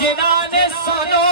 جنہاں نے سنو،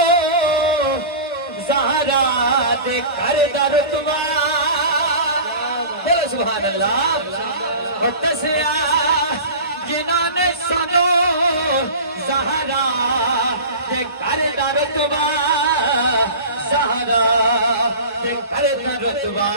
زہرا دے کر درتوا بولو سبحان اللہ۔ متصیا جنہاں نے سنو، زہرا دے کر درتوا زہرا دے کر درتوا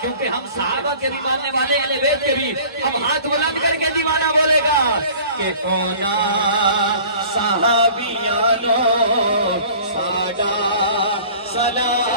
کیونکہ ہم صحابہ کے بھی ماننے والے اہل بیت کے بھی ہم ہاتھ بلند کر کے دیوانہ بولے گا کہ کونا صحابیانو ساڈا سلام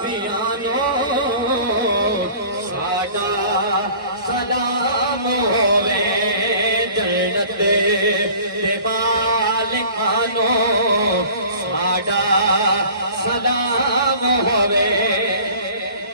صحابیانو ساڈا سلام ہووے جنت دے بالکانو ساڈا سلام ہووے۔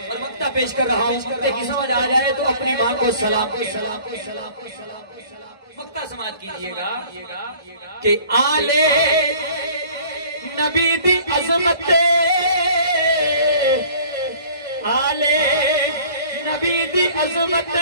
اور پیش کر رہا ہوں کہ سمجھ آ جائے تو اپنی ماں کو سلام کو سلام کو سلام کو سلام کو سلام۔ مکتا سماعت کیجیے گا کہ آلے نبی دی عظمت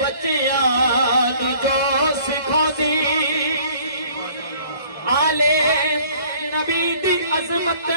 بچیاں دی جو سکھا دی آلے نبی دی عظمت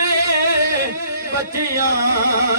بچیاں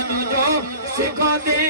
نو جو سکھا دی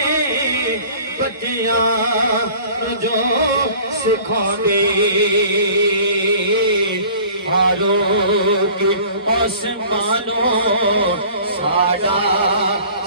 بچیاں ساڈا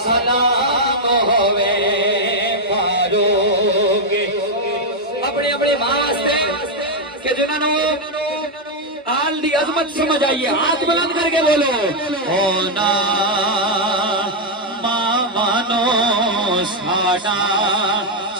سلام ہووے فاروق اپنے اپنے واسطے کہ جنہوں نے آل دی عظمت سمجھ آئیے ہاتھ بلند کر کے بولو ہونا مامانو ساڈا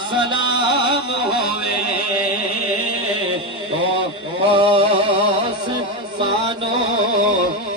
سلام ہووے او اس مانو